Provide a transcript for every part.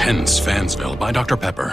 intense Fansville by Dr. Pepper.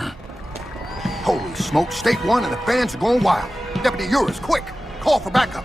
Holy smoke, State 1 and the fans are going wild. Deputy Ewers, quick, call for backup.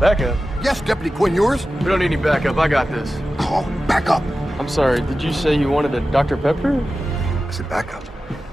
Backup? Yes, Deputy Quinn Ewers? We don't need any backup. I got this. Call backup. I'm sorry, did you say you wanted a Dr. Pepper? I said backup.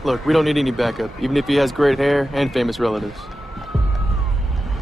Look, we don't need any backup, even if he has great hair and famous relatives.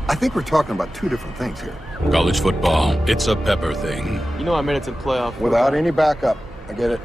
I think we're talking about two different things here. College football, it's a Pepper thing. You know I made it to the playoff. Without any backup. I get it.